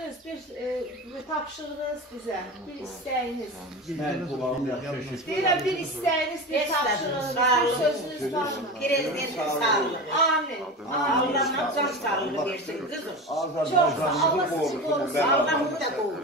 Sözünüz, bir e, bir tapşırığınız bizə, bir istəyiniz. Mən qulağım yaxşı eşit. Deyirəm, bir istəyiniz, bir tapşırığınız, sağ bir olun. sözünüz varmı? Prezidentin sağlığı. Amin. Amin. Allah'ın can sağlığı versin kızım. Çok sağ Allah sizi korusun. Allah da korusun.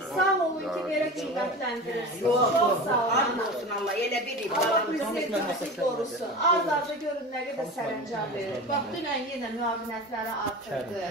Sağ olun ki, belə qiymətləndirirsiniz. Yok Çok sağ olun. And olsun Allah. Elə bir Allah ibadet. bizi korusun. Arda görün nə qədər sərəncam verir. Bax, dünən yenə müavinətləri artırdı.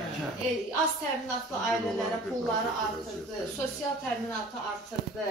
E, az təminatlı ailələrə pulları artırdı. Sosial təminatı artırdı.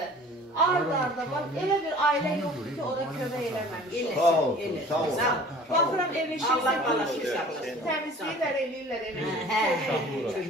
Arda arda bax, elə bir ailə yoxdur ki, ora kömək eləməmiş. Elə. Sağ ol, sağ ol. Ol. Baxıram ev Allah bana işinizi şifa versin. təmizləyirlər, eləyirlər evi. Hə,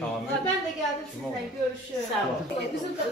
Ha, Ben de geldim sizinle görüşürüm. Sağ ol. Bizim de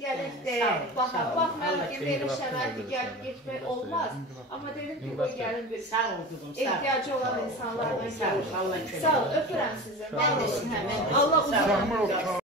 Gəlib də baxa, baxmayaraq ki, belə şərait gəlib getmək olmaz. Amma dedim ki, bu gəlin bir sağ olduğum, ehtiyacı olan insanlardan gəlin. Sağ ol, öpürəm sizi. Mən də sizə. Allah uzun ömür versin.